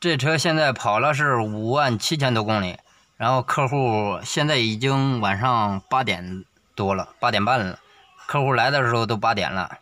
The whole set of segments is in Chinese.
这车现在跑了是五万七千多公里，然后客户现在已经晚上八点多了，八点半了。客户来的时候都八点了，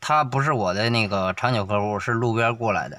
他不是我的那个长久客户，是路边过来的。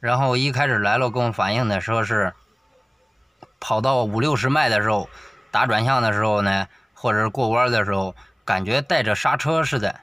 然后一开始来了跟我反映的说是跑到五六十迈的时候，打转向的时候呢，或者过弯的时候，感觉带着刹车似的。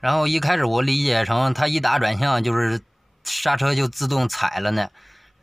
然后一开始我理解成他一打转向就是刹车就自动踩了呢。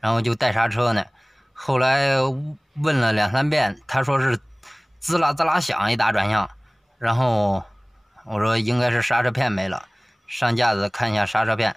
然后就带刹车呢，后来问了两三遍，他说是滋啦滋啦响一打转向，然后我说应该是刹车片没了，上架子看一下刹车片，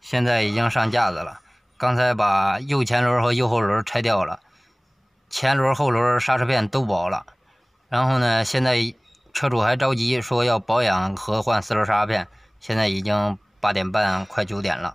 现在已经上架子了。刚才把右前轮和右后轮拆掉了，前轮后轮刹车片都薄了。然后呢，现在车主还着急说要保养和换四轮刹车片，现在已经八点半快九点了。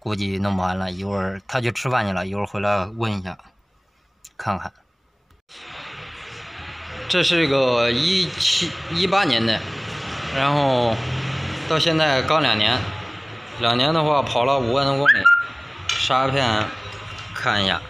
估计弄不完了，一会儿他去吃饭去了，一会儿回来问一下，看看。这是个一七一八年的，然后到现在刚两年，两年的话跑了五万多公里，刹车片看一下，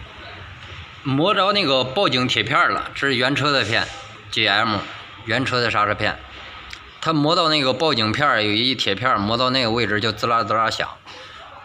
磨着那个报警铁片了，这是原车的片，GM 原车的刹车片，它磨到那个报警片有一铁片，磨到那个位置就滋啦滋啦响。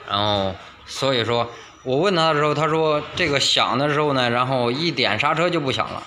然后，所以说，我问他的时候，他说这个响的时候呢，然后一点刹车就不响了。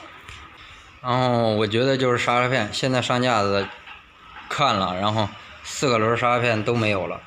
然后我觉得就是刹车片，现在上架子看了，然后四个轮刹车片都没有了。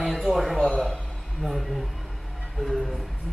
保养也做是吧？哥？那对，呃，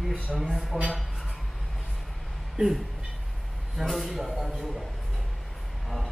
你上面保养，先手机的，单修的。啊。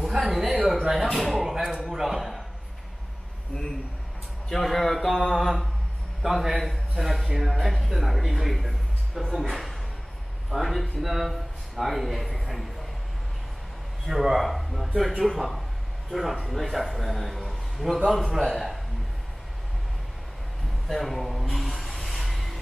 我看你那个转向扣还有故障呢。嗯，就是刚刚才在那停，哎，在哪个地位置？在后面，好像就停到哪里？去看你。是不是？那就是酒厂。就上停了一下出来那个，你说刚出来的？嗯。待会儿我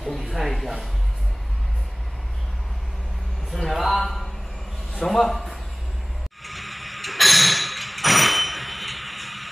给你看一下。剩下啦？行吧。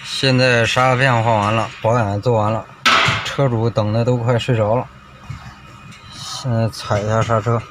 现在刹车片换完了，保养做完了，车主等的都快睡着了。现在踩一下刹车，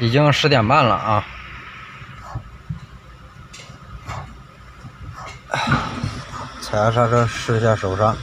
已经十点半了啊。踩下刹车，试一下手刹。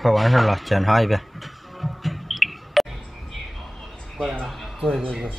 快完事了，检查一遍。过来了，对对对，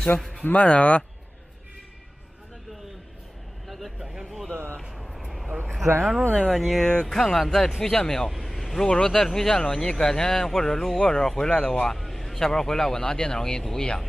行，慢点啊。那个那个转向柱的，转向柱那个你看看再出现没有？如果说再出现了，你改天或者路过这儿回来的话，下班回来我拿电脑给你读一下，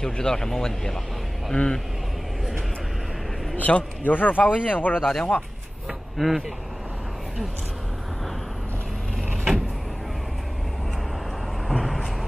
就知道什么问题了。嗯，行，有事发微信或者打电话。嗯。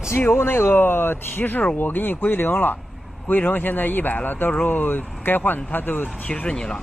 机油那个提示我给你归零了，归成现在一百了，到时候该换它都提示你了。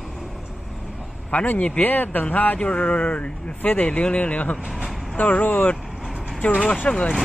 反正你别等它就是非得零零零，到时候就是说剩个零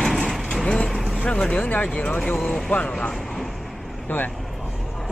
剩个零点几了就换了它。对，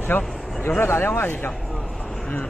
行，有事打电话就行。嗯，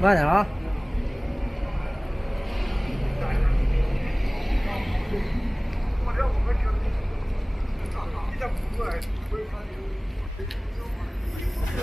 慢点啊。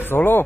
走喽。